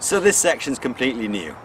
So this section's completely new.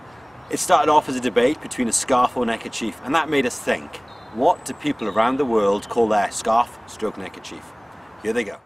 It started off as a debate between a scarf or neckerchief and that made us think, what do people around the world call their scarf stroke neckerchief? Here they go.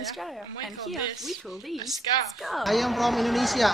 Australia. And, and here we call this a. I am from Indonesia.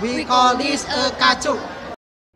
We, we call this a kacu.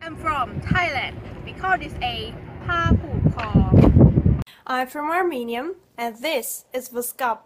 I'm from Thailand. We call this a papukor. I'm from Armenia, and this is Vuskap.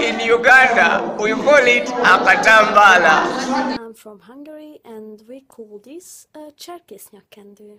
In Uganda, we call it akatambala. I'm from Hungary, and we call this a cherkisnyakendu.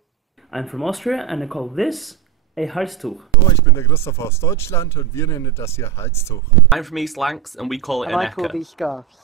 I'm from Austria, and I call this a Halstuch. Hallo, ich bin der Christoph aus Deutschland und wir nennen das hier Halstuch. I'm from East Lancs and we call it a necker. scarves.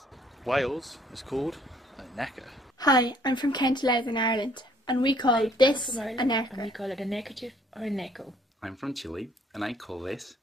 Wales is called a necker. Hi, I'm from County Louth in Ireland, and we call this a And we call it a neckerchief or a necko. I'm from Chile and I call this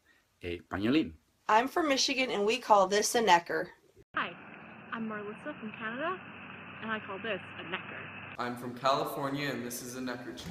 a pañolín. I'm from Michigan and we call this a necker. Hi, I'm Marlissa from Canada, and I call this a necker. I'm from California and this is a neckerchief.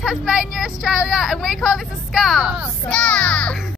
Tasmania, Australia, and we call this a scarf. Oh, scarf.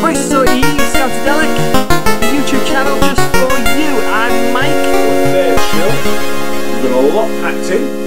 Hi, so E Scoutadelic, the YouTube channel just for you. I'm Mike. We've got a lot packed in.